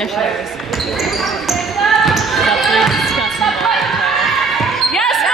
There. Yes!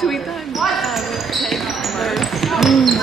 Sweet time. Uh, with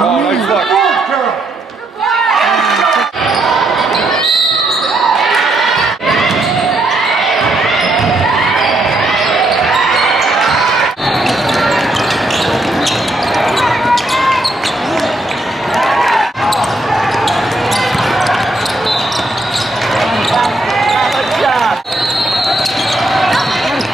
ball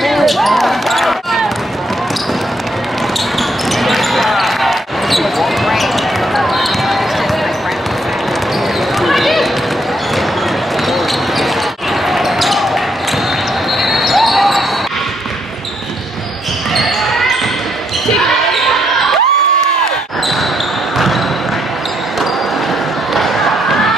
Brasil!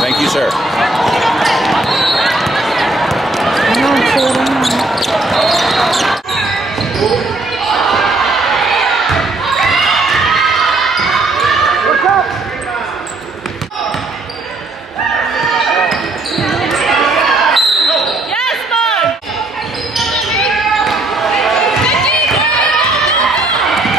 Thank you, sir.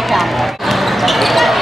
welcome.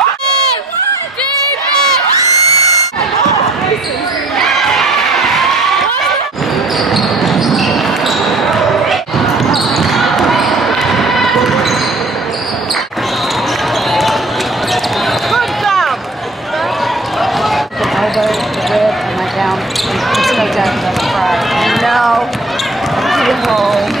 home.